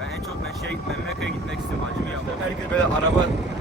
Ben en çok ben şeye gitmem, Mekke'ye gitmek istiyorum hacım ya. Herkes böyle araba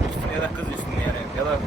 üstüne ya da kız üstüne yani ya da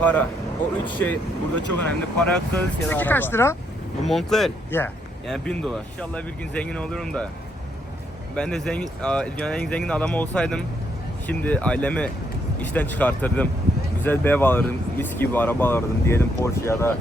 para. O üç şey burada çok önemli. Para, kız ya da Peki araba. kaç lira? Bu Moncler. Yeah. Yani bin dolar. İnşallah bir gün zengin olurum da. Ben de zengin, dünyanın en zengin adamı olsaydım şimdi ailemi işten çıkartırdım. Güzel bir ev alırdım, mis gibi bir araba alırdım diyelim Porsche ya da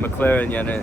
McLaren yani.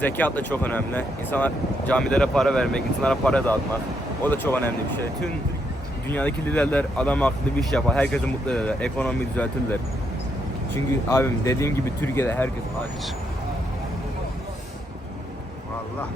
Zekat da çok önemli. İnsanlar camilere para vermek, insanlara para dağıtmak. O da çok önemli bir şey. Tüm dünyadaki liderler adam akıllı bir iş yapar. Herkesi mutlu ederler. Ekonomiyi düzeltirler. Çünkü abim dediğim gibi Türkiye'de herkes aç. Vallahi.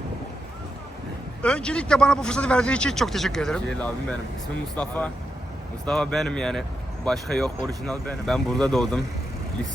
Öncelikle bana bu fırsatı verdiğin için çok teşekkür ederim. Celil abim benim. İsmim Mustafa. Mustafa benim yani. Başka yok. Orijinal benim. Ben burada doğdum. Lis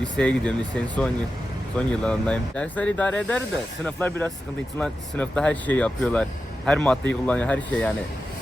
liseye gidiyorum. Lisenin son yıl son yıllarındayım. Dersler idare eder de sınıflar biraz sıkıntı. İnsanlar sınıfta her şeyi yapıyorlar. Her maddeyi kullanıyor. Her şey yani.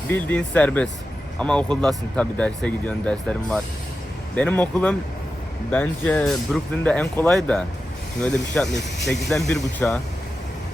Bildiğin serbest. Ama okuldasın tabi derse gidiyorsun. Derslerim var. Benim okulum bence Brooklyn'de en kolay da. Çünkü öyle bir şey yapmıyor. 8'den 1.5'a.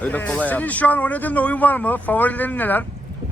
Öyle Ee, kolay senin yap. şu an oynadığın oyun var mı? Favorilerin neler?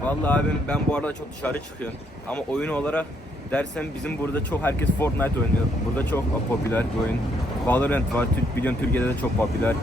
Vallahi abim ben bu arada çok dışarı çıkıyorum. Ama oyun olarak dersen bizim burada çok herkes Fortnite oynuyor. Burada çok popüler bir oyun. Valorant var. Türk, biliyorsun Türkiye'de de çok popüler.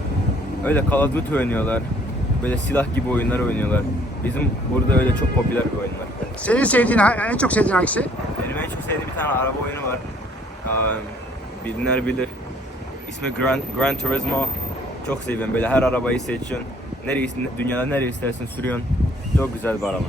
Öyle Call of Duty oynuyorlar. Böyle silah gibi oyunlar oynuyorlar. Bizim burada öyle çok popüler bir oyun var. Senin sevdiğin, en çok sevdiğin hangisi? Benim en çok sevdiğim bir tane araba oyunu var. Ee, bilinler bilir. İsmi Gran, Gran Turismo. Çok seviyorum böyle her arabayı seçiyorsun. Nereye, dünyada nereye istersen sürüyorsun. Çok güzel bir araba.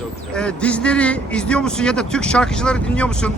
Çok güzel. Ee, dizileri izliyor musun ya da Türk şarkıcıları dinliyor musun?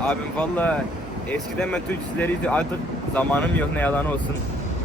Abim valla eskiden ben Türk dizileriydi artık zamanım yok ne yalan olsun.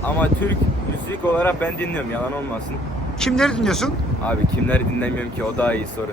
Ama Türk müzik olarak ben dinliyorum yalan olmasın. Kimleri dinliyorsun? Abi kimleri dinlemiyorum ki o daha iyi soru.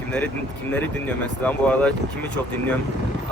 Kimleri din- kimleri dinliyorum mesela bu aralar kimi çok dinliyorum.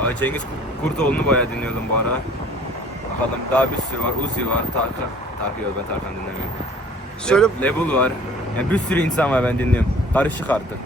Aa, Cengiz Kurtoğlu'nu bayağı dinliyordum bu ara. Bakalım daha bir sürü var. Uzi var, Tarkan. Tarkan ben Tarkan dinlemiyorum. Söyle. Le- Level var. Yani bir sürü insan var ben dinliyorum. Karışık artık.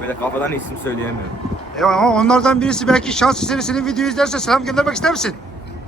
Böyle kafadan isim söyleyemiyorum. E, ama onlardan birisi belki şans eseri senin videoyu izlerse selam göndermek ister misin?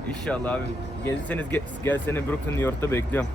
İnşallah abi. Gelirseniz ge- gelseniz Brooklyn New York'ta bekliyorum.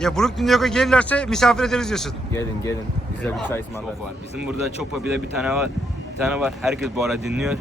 Ya Brooklyn New York'a gelirlerse misafir ederiz diyorsun. Gelin gelin. Güzel bir çay ısmarlarız. var. Bizim burada çok popüler bir tane var. Bir tane var. Herkes bu ara dinliyor.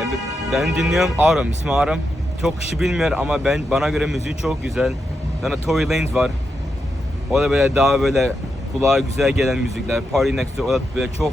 Ya ben dinliyorum. Aram. ismi Aram. Çok kişi bilmiyor ama ben bana göre müziği çok güzel. Sonra Tory Lanez var. O da böyle daha böyle kulağa güzel gelen müzikler. Party Next Door o da böyle çok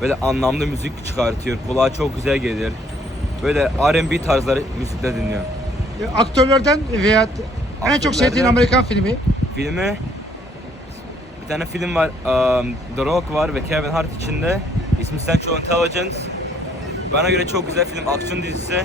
böyle anlamlı müzik çıkartıyor. Kulağa çok güzel gelir. Böyle R&B tarzları müzikler dinliyorum. E, aktörlerden veya en çok sevdiğin Aktörlerden- Amerikan filmi? filmi? Bir tane film var um, The Rock var ve Kevin Hart içinde. İsmi Central Intelligence. Bana göre çok güzel film aksiyon dizisi.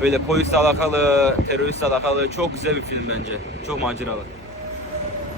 Böyle polisle alakalı teröristle alakalı çok güzel bir film bence. Çok maceralı.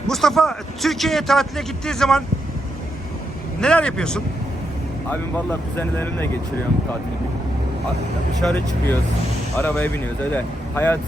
Mustafa Türkiye'ye tatile gittiği zaman neler yapıyorsun? abim vallahi kuzenlerimle geçiriyorum tatilimi A- dışarı çıkıyoruz arabaya biniyoruz öyle hayat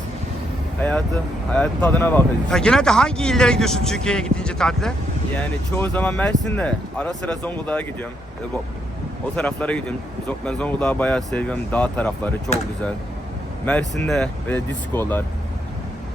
hayatı hayatın tadına bakıyoruz Ya genelde hangi illere gidiyorsun Türkiye'ye gidince tatile? Yani çoğu zaman Mersin'de ara sıra Zonguldak'a gidiyorum. E, bu- O taraflara gidiyorum. Ben Zonguldak'ı bayağı seviyorum. Dağ tarafları çok güzel. Mersin'de böyle diskolar.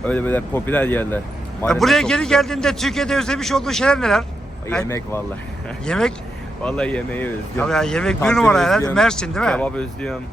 Öyle böyle popüler yerler. Ya Maalesef buraya çok geri güzel. geldiğinde Türkiye'de özlemiş olduğun şeyler neler? Yemek vallahi. Yemek. vallahi yemeği özlüyorum. Tabii ya yemek bir Tantuni numara herhalde özlüyorum, Mersin değil mi? Kebap özlüyorum.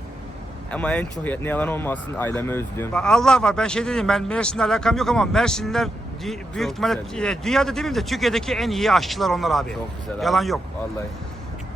Ama en çok ne yalan olmasın ailemi özlüyorum. Bak Allah var ben şey dedim ben Mersin'le alakam yok ama Mersinliler di- büyük ihtimalle güzel. e, dünyada demeyeyim de Türkiye'deki en iyi aşçılar onlar abi. Çok güzel Yalan abi. yok. Vallahi.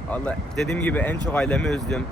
Vallahi dediğim gibi en çok ailemi özlüyorum.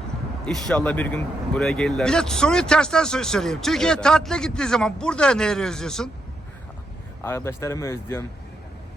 İnşallah bir gün buraya gelirler. Bir de soruyu tersten sor- sorayım. Türkiye'ye Evet abi. tatile gittiği zaman burada neleri özlüyorsun? Arkadaşlarımı özlüyorum.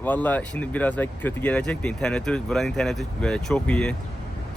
Valla şimdi biraz belki kötü gelecek de interneti, buranın interneti böyle çok iyi.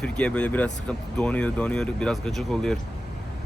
Türkiye böyle biraz sıkıntı donuyor, donuyor, biraz gıcık oluyor.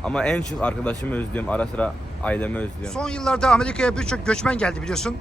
Ama en çok arkadaşımı özlüyorum, ara sıra ailemi özlüyorum. Son yıllarda Amerika'ya birçok göçmen geldi biliyorsun.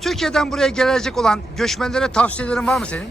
Türkiye'den buraya gelecek olan göçmenlere tavsiyelerin var mı senin?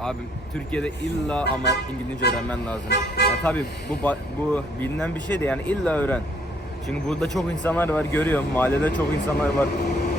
Abim Türkiye'de illa ama İngilizce öğrenmen lazım. Ya tabii bu ba- bu bilinen bir şey de yani illa öğren. Çünkü burada çok insanlar var görüyorum, mahallede çok insanlar var.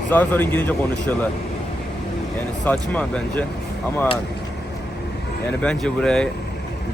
Zar zor İngilizce konuşuyorlar. Yani saçma bence ama yani bence buraya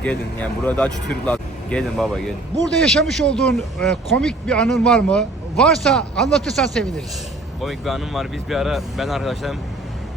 gelin. Yani burada daha çok Türk lazım. Gelin baba gelin. Burada yaşamış olduğun e, komik bir anın var mı? Varsa anlatırsan seviniriz. Komik bir anım var. Biz bir ara ben arkadaşlarım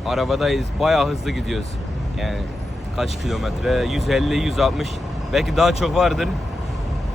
arabadayız. Bayağı hızlı gidiyoruz. Yani kaç kilometre? 150, 160 belki daha çok vardır.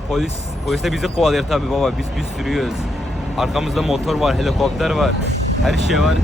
Polis polis de bizi kovalıyor tabii baba. Biz biz sürüyoruz. Arkamızda motor var, helikopter var. Her şey var.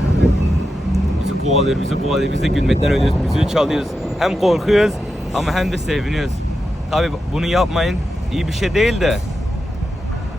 Bizi kovalıyor, bizi kovalıyor. Biz de gülmekten ölüyoruz. Müziği çalıyoruz. Hem korkuyoruz ama hem de seviniyoruz. Tabii bunu yapmayın. İyi bir şey değil de.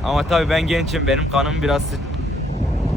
Ama tabii ben gençim. Benim kanım biraz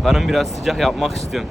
kanım biraz sıcak yapmak istiyorum.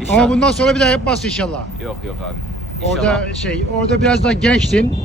İnşallah. Ama bundan sonra bir daha yapmazsın inşallah. Yok yok abi. İnşallah. Orada şey, orada biraz daha gençtin.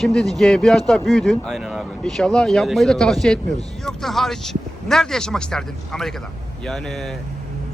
Şimdi biraz daha büyüdün. Aynen abi. İnşallah yapmayı da tavsiye etmiyoruz. Yoktan hariç nerede yaşamak isterdin Amerika'da? Yani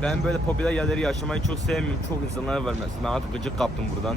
ben böyle popüler yerleri yaşamayı çok sevmiyorum. Çok insanlar var mesela. Ben artık gıcık kaptım buradan.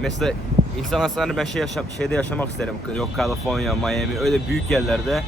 Mesela insanlar sanır ben şey yaşam, şeyde yaşamak isterim. Yok California, Miami öyle büyük yerlerde.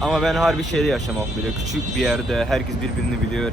Ama ben harbi şeyde yaşamak bile küçük bir yerde herkes birbirini biliyor.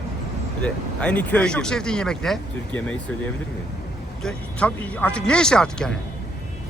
Böyle aynı köy gibi. çok sevdiğin yemek ne? Türk yemeği söyleyebilir miyim? De- Tabii artık neyse artık yani.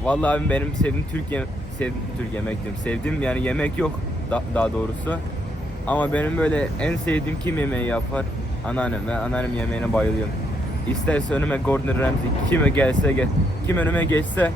Vallahi abim benim sevdiğim Türk yem sevdiğim Türk yemek diyorum. Sevdiğim yani yemek yok da- daha doğrusu. Ama benim böyle en sevdiğim kim yemeği yapar? Anneannem. Ben anneannem yemeğine bayılıyorum. İsterse önüme Gordon Ramsay kime gelse gel. Kim önüme geçse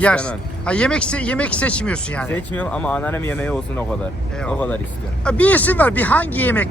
Yersin. istemem. Ha, yemek se- yemek seçmiyorsun yani. Seçmiyorum ama anneannem yemeği olsun o kadar. Eyvallah. O kadar istiyorum. Ha, Bir isim var. Bir hangi yemek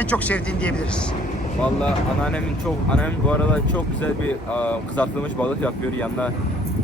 en çok sevdiğin diyebiliriz. Vallahi anneannemin çok annem bu arada çok güzel bir aa, kızartılmış balık yapıyor yanına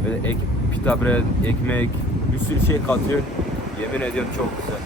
böyle ek, pita bread, ekmek bir sürü şey katıyor. Yemin ediyorum çok güzel.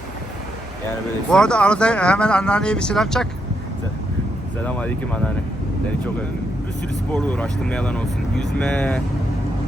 Yani böyle Bu arada arada hemen anneanneye bir selam çak. Se- Selam aleyküm anneanne. Seni çok övdüm. Bir sürü sporla uğraştım yalan olsun. Yüzme,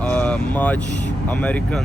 aa, maç, Amerikan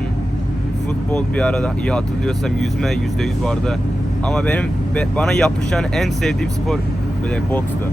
futbol bir arada iyi hatırlıyorsam yüzme yüzde yüz vardı. Ama benim be- bana yapışan en sevdiğim spor böyle bokstu.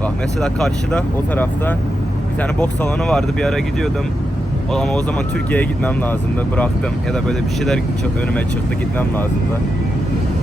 Bak mesela karşıda o tarafta bir tane boks salonu vardı bir ara gidiyordum. Ama o zaman Türkiye'ye gitmem lazımdı. Bıraktım ya da böyle bir şeyler önüme çıktı gitmem lazımdı.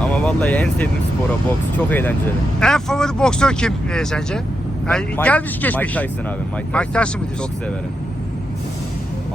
Ama vallahi en sevdiğim spor o boks. Çok eğlenceli. En favori boksör kim e, sence? Yani Mike- gelmiş geçmiş. Mike Tyson abi. Mike Tyson. Mike Tyson mı diyorsun? Çok severim.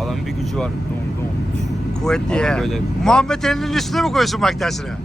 Adamın bir gücü var. Dum dum. Kuvvetli Ama ya. böyle- Muhammed Ali'nin üstüne mi koyuyorsun Mike Tyson'ı?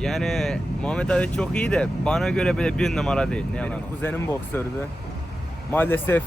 Yani Muhammed Ali çok iyi de bana göre böyle bir numara değil. Ne yalan Benim kuzenim boksördü. Maalesef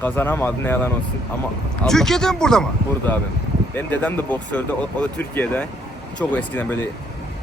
kazanamadı ne yalan olsun ama Allah- Türkiye'de mi burada mı? burada abi. Benim dedem de boksördü. O, o da Türkiye'de. Çok eskiden böyle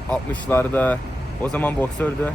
60'larda o zaman boksördü.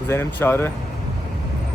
Kuzenim Çağrı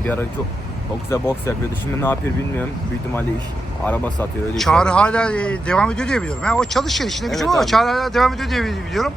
bir ara çok o güzel boks yapıyordu. Şimdi ne yapıyor bilmiyorum. Büyük ihtimalle iş araba satıyor öyle Çağrı işler. hala e, devam ediyor diye biliyorum. Ha, o çalışıyor işine gücü Evet var ama abi. Çağrı hala devam ediyor diye biliyorum.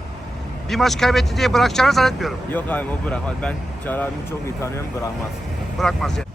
Bir maç kaybetti diye bırakacağını zannetmiyorum. Yok abi o bırakmaz. Ben Çağrı abimi çok iyi tanıyorum bırakmaz. Bırakmaz yani.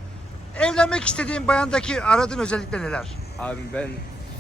Evlenmek istediğin bayandaki aradığın özellikler neler? Abim ben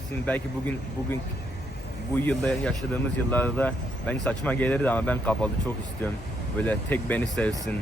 şimdi belki bugün bugün bu yılda yaşadığımız yıllarda bence saçma gelirdi ama ben kapalı çok istiyorum. Böyle tek beni sevsin.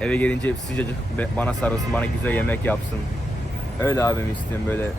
Eve gelince sıcacık bana sarılsın, bana güzel yemek yapsın. Öyle abim istiyorum böyle.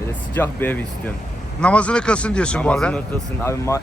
Böyle sıcak bir ev istiyorum. Namazını kılsın diyorsun bu arada. Namazını kılsın. Abi ma-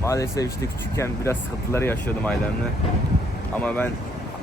maalesef işte küçükken biraz sıkıntıları yaşıyordum ailemle. Ama ben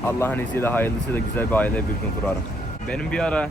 Allah'ın izniyle hayırlısıyla güzel bir aile bir gün kurarım. Benim bir ara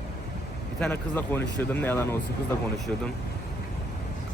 bir tane kızla konuşuyordum ne yalan olsun kızla konuşuyordum.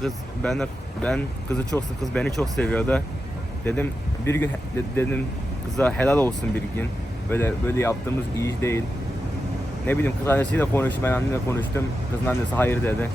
Kız ben ben kızı çok kız beni çok seviyordu. Dedim bir gün de- dedim kıza helal olsun bir gün. Böyle böyle yaptığımız iyi değil. Ne bileyim kız annesiyle konuştum ben annemle konuştum. Kızın annesi hayır dedi.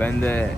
Ben de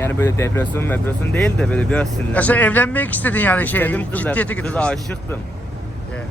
yani böyle depresyon depresyon değil de böyle biraz sinirlendim. Ya sen evlenmek istedin yani şey, İstedim kızla, ciddiyete kıza götürmüşsün. aşıktım. Evet.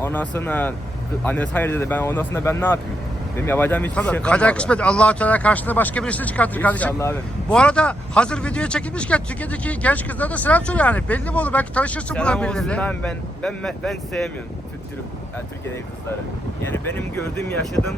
Ondan sonra kız- annesi hayır dedi. Ben ondan sonra ben ne yapayım? Benim yapacağım hiçbir Tabii, şey kalmadı. kader kısmet Allah-u Teala karşısında başka birisini çıkartır kardeşim. İnşallah abi. Bu arada hazır videoya çekilmişken Türkiye'deki genç kızlara da selam söyle yani. Belli mi olur? Belki tanışırsın Selam buradan olsun birileriyle. ben ben ben, ben sevmiyorum Türk yani Türkiye'deki kızları. Yani benim gördüğüm yaşadığım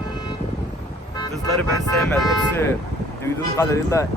kızları ben sevmedim. Hepsi duyduğum kadarıyla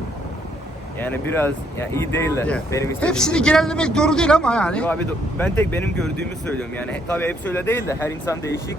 yani biraz yani iyi değiller. Yani Benim istediğim Hepsini gibi. genellemek doğru değil ama yani. Yo abi ben tek benim gördüğümü söylüyorum. Yani tabii hepsi öyle değil de her insan değişik.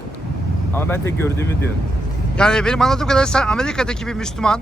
Ama ben tek gördüğümü diyorum. Yani benim anladığım kadarıyla sen Amerika'daki bir Müslüman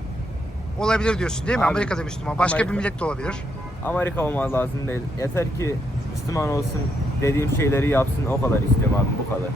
olabilir diyorsun değil mi? Abi, Amerika'da Müslüman. Başka Amerika. bir millet de olabilir. Amerika olmaz lazım değil. Yeter ki Müslüman olsun, dediğim şeyleri yapsın o kadar istiyorum abi bu kadar.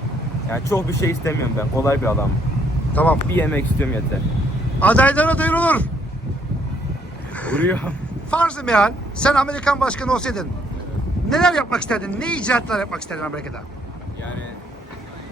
Yani çok bir şey istemiyorum ben. Kolay bir adamım. Tamam. Bir yemek istiyorum yeter. Adaylara duyurulur. Vuruyor. Farz-ı meal sen Amerikan başkanı olsaydın neler yapmak isterdin? Ne icraatlar yapmak isterdin Amerika'da? Yani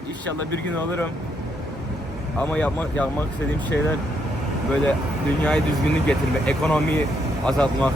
inşallah bir gün olurum. Ama yapmak yapmak istediğim şeyler böyle dünyayı düzgünlük getirmek, ekonomiyi azaltmak.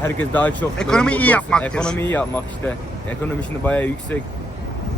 Herkes daha çok böyle Ekonomiyi iyi yapmak. Ekonomiyi iyi yapmak işte. Ekonomi şimdi bayağı yüksek.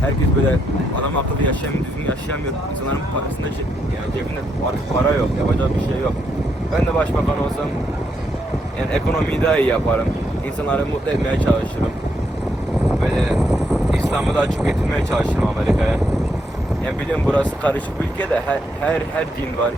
Herkes böyle adam akıllı yaşayamıyor, düzgün yaşayamıyor. İnsanların parasında yani cebinde para, para yok, yapacak bir şey yok. Ben de başbakan olsam yani ekonomiyi daha iyi yaparım. İnsanları mutlu etmeye çalışırım. Böyle İslam'ı daha çok getirmeye çalışırım Amerika'ya. Yani biliyorum burası karışık bir ülke de her her her din var.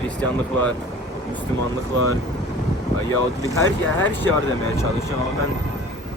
Hristiyanlık var, Müslümanlık var, Yahudilik her her şey var demeye çalışıyorum ama ben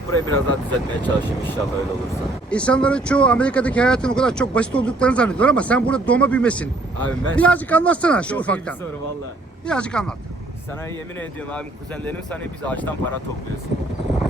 burayı biraz daha düzeltmeye çalışayım inşallah öyle olursa. İnsanların çoğu Amerika'daki hayatın o kadar çok basit olduklarını zannediyorlar ama sen burada doğma büyümesin. Abi ben Birazcık anlatsana şu çok iyi ufaktan. soru valla. Birazcık anlat. Sana yemin ediyorum abim kuzenlerim sana biz ağaçtan para topluyoruz.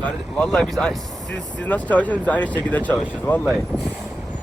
Karde- Vallahi biz a- siz siz nasıl çalışıyorsunuz biz aynı şekilde çalışıyoruz vallahi.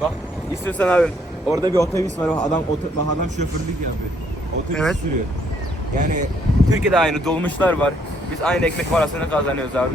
Bak istiyorsan abi orada bir otobüs var bak adam oto, bak adam şoförlük yapıyor. Otobüs Evet. sürüyor. Yani Türkiye'de aynı dolmuşlar var. Biz aynı ekmek parasını kazanıyoruz abi.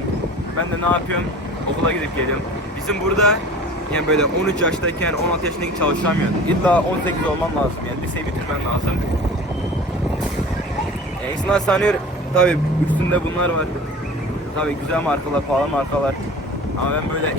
Ben de ne yapıyorum? Okula gidip geliyorum. Bizim burada yani böyle 13 yaştayken 16 yaşındaki çalışamıyorsun. İlla 18 olman lazım yani liseyi bitirmen lazım. Ya insanlar sanıyor tabi üstünde bunlar var. Tabi güzel markalar, pahalı markalar. Ama ben böyle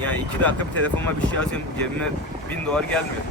yani iki dakika bir telefonuma bir şey yazayım cebime bin dolar gelmiyor.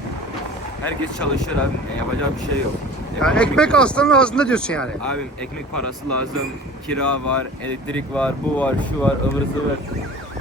Herkes çalışıyor abi. Yani yapacak bir şey yok. Yani ekmek aslanın ağzında diyorsun yani. Abim ekmek parası lazım, kira var, elektrik var, bu var, şu var, ıvır zıvır.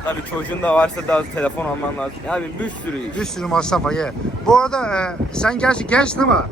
Tabi çocuğun da varsa daha telefon alman lazım. Ya abi bir sürü iş. Bir sürü masraf var. ye. Bu arada e, sen gerçi gençsin ama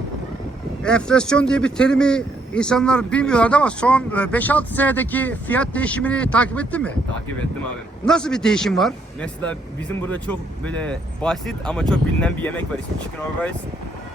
enflasyon diye bir terimi insanlar bilmiyorlardı ama son e, 5-6 senedeki fiyat değişimini takip ettin mi? Takip ettim abim. Nasıl bir değişim var? Mesela bizim burada çok böyle basit ama çok bilinen bir yemek var ismi chicken over rice.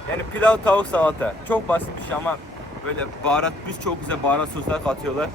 Yani pilav, tavuk, salata. Çok basit bir şey ama böyle baharat, biz çok güzel baharat soslar katıyorlar.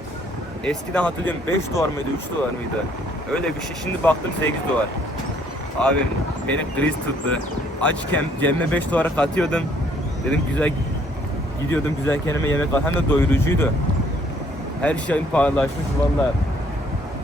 Eskiden hatırlıyorum 5 dolar mıydı, 3 dolar mıydı? Öyle bir şey. Şimdi baktım 8 dolar. Abim beni kriz tuttu. Açken cebime 5 dolara katıyordum. Dedim güzel gidiyordum güzel kendime yemek al. Hem de doyurucuydu. Her şeyin pahalılaşmış valla.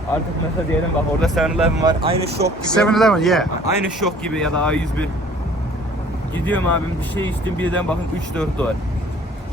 Artık mesela diyelim bak orada 7-Eleven var. Aynı şok gibi. 7-Eleven yeah. Aynı şok gibi ya da A101. Gidiyorum abim bir şey içtim birden bakın 3-4 dolar.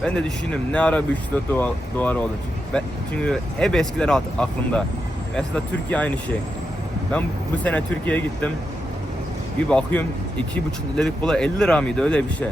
Ben de düşündüm ne ara bir 3-4 dolar, dolar olur. Ben, çünkü hep eskiler aklımda. Mesela Türkiye aynı şey. Ben bu sene Türkiye'ye gittim. Bir bakıyorum 2,5 liralık kola 50 lira mıydı öyle bir şey.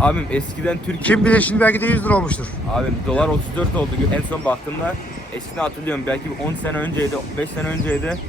Abim eskiden Türkiye... Kim bilir şimdi belki de 100 lira olmuştur. Abim dolar 34 oldu en son baktığımda. Eskiden hatırlıyorum belki bir 10 sene önceydi, 5 sene önceydi.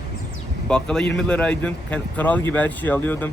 Bakkala 20 liraydım, kral gibi her şeyi alıyordum.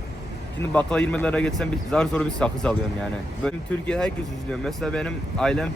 Şimdi bakkala 20 lira geçsem bir zar zor bir sakız alıyorum yani. Böyle Türkiye'de herkes üzülüyor. Mesela benim ailem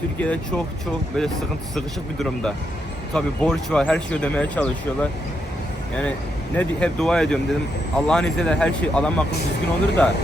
Türkiye'de çok çok böyle sıkıntı sıkışık bir durumda. Tabi borç var, her şeyi ödemeye çalışıyorlar. Yani ne hep dua ediyorum dedim. Allah'ın izniyle her şey adam akıllı düzgün olur da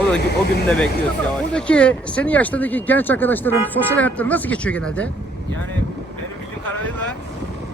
o da o günü de bekliyoruz yavaş. Buradaki senin yaşlarındaki genç arkadaşların sosyal hayatları nasıl geçiyor genelde? Yani benim bildiğim kadarıyla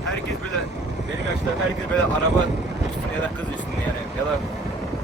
herkes böyle benim yaşta herkes böyle araba üstüne ya da kız üstüne yani ya da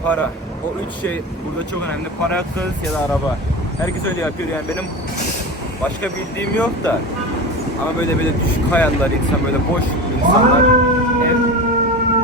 para. O üç şey burada çok önemli. Para, kız ya da araba. Herkes öyle yapıyor yani benim başka bildiğim yok da ama böyle böyle düşük hayaller insan böyle boş insanlar ev,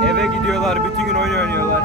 eve gidiyorlar bütün gün oyun oynuyorlar.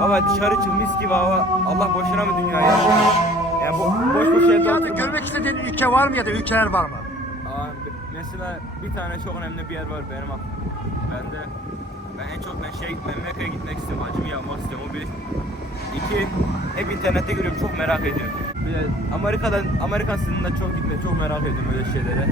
Baba dışarı çık mis gibi hava. Allah boşuna mı dünya yaşıyor? Yani bo- boş boş evde Dünyada görmek istediğin ülke var mı ya da ülkeler var mı? Aa, mesela bir tane çok önemli bir yer var benim aklımda. Ben de ben en çok ben şey Mekke'ye gitmek istiyorum, hacımı yapmak istiyorum. O bir. İki, hep internette görüyorum, çok merak ediyorum. Böyle Amerika'dan, Amerikan sınırında çok gitmeyi çok merak ediyorum öyle şeylere.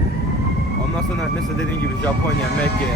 Ondan sonra mesela dediğim gibi Japonya, Mekke.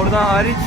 Oradan hariç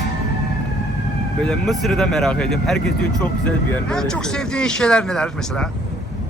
böyle Mısır'ı da merak ediyorum. Herkes diyor çok güzel bir yer. En böyle çok şey. sevdiğin şeyler neler mesela?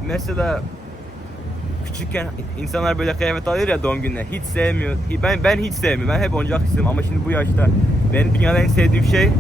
Mesela küçükken insanlar böyle kıyafet alır ya doğum gününe. Hiç sevmiyor. Ben ben hiç sevmiyorum. Ben hep oyuncak istiyorum ama şimdi bu yaşta benim dünyada en sevdiğim şey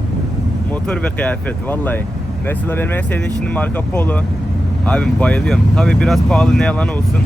motor ve kıyafet vallahi. Mesela benim en sevdiğim şimdi marka Polo. Abim bayılıyorum. Tabi biraz pahalı ne yalan olsun.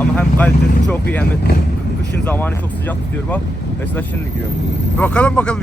Ama hem kalitesi çok iyi hem de kışın zamanı çok sıcak tutuyor bak. Mesela şimdi giyiyorum. Bakalım bakalım.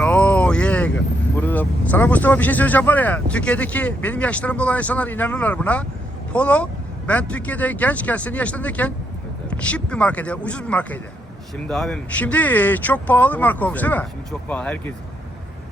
Oo yeah. Burada da Sana Mustafa bir şey söyleyeceğim var ya. Türkiye'deki benim yaşlarımda olan insanlar inanırlar buna. Polo ben Türkiye'de gençken senin yaşlarındayken cheap bir markaydı, ucuz bir markaydı. Şimdi abim Şimdi çok pahalı Çok marka olmuş güzel. değil mi? Şimdi çok pahalı. Herkes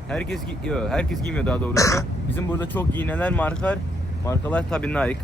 herkes giyiyor. Herkes giymiyor daha doğrusu. Bizim burada çok giyinenler markalar. Markalar tabii Nike.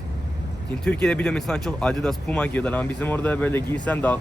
Şimdi Türkiye'de biliyorum insanlar çok Adidas, Puma giyiyorlar ama bizim orada böyle giysen daha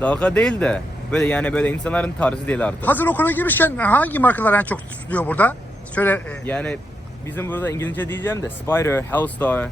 dalga değil de böyle yani böyle insanların tarzı değil artık. Hazır o konuya girmişken hangi markalar en çok tutuluyor burada? Söyle. e, Yani bizim burada İngilizce diyeceğim de Spider, Hellstar,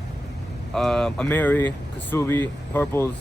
um, Ameri, Kasubi, Purples.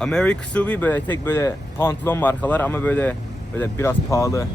Ameri, Kasubi böyle tek böyle pantolon markalar ama böyle böyle biraz pahalı.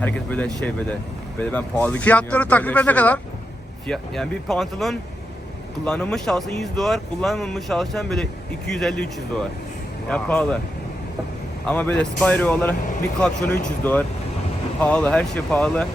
Herkes böyle şey böyle böyle ben pahalı Fiyatları takriben ne kadar? Fiyat, yani bir pantolon kullanılmış alsan 100 dolar, kullanılmamış alsan böyle 250-300 dolar. Ya Wow. pahalı. Ama böyle Spider olarak bir kapşonu 300 dolar. Pahalı, her şey pahalı.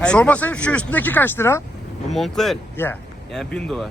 Her Sorma şey- sayıp şu üstündeki kaç lira? Bu Moncler. Yeah. Yani 1000 dolar.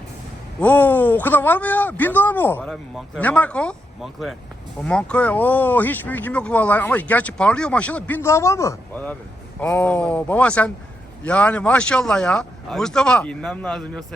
Oo o kadar var mı ya? 1000 dolar mı o? Var abi Moncler Ne var. marka o? Moncler. O Monkoya. Oo hiç bilgim yok vallahi ama gerçi parlıyor maşallah. 1000 dolar var mı? Var abi. Oo baba sen yani maşallah ya. Abi Mustafa. Giyinmem lazım yoksa.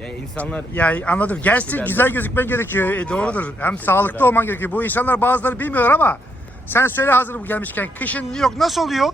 Yani insanlar Ya anladım. Gelsin Güzel. güzel gözükmen gerekiyor. E, doğrudur. Hem Teşekkür sağlıklı ederim. olman gerekiyor. Bu insanlar bazıları bilmiyorlar ama sen söyle hazır bu gelmişken. Kışın New York nasıl oluyor?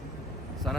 sana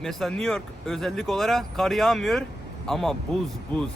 mesela New York özellik olarak kar yağmıyor ama buz buz.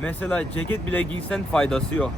Mesela ceket bile giysen faydası yok.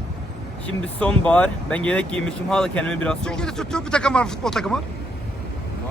Şimdi sonbahar ben gerek giymişim hala kendimi biraz soğuk Türkiye'de tuttuğun bir takım var futbol takımı.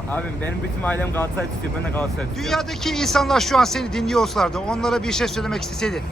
Abim benim bütün ailem Galatasaray tutuyor ben de Galatasaray tutuyorum. Dünyadaki insanlar şu an seni dinliyor olsalardı onlara bir şey söylemek isteseydi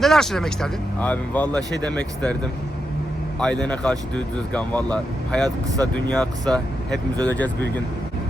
neler söylemek isterdin? Abim valla şey demek isterdim. Ailene karşı düz düzgün valla. Hayat kısa, dünya kısa. Hepimiz öleceğiz bir gün.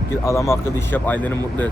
Git adam akıllı iş yap, aileni mutlu et.